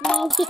没去。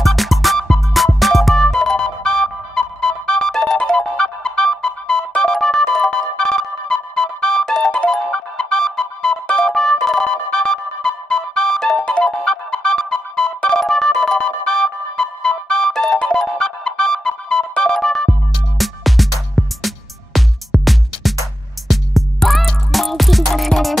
Thank you.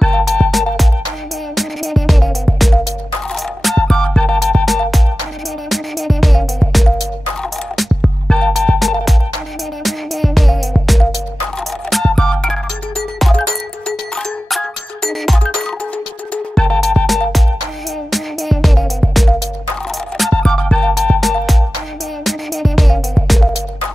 Thank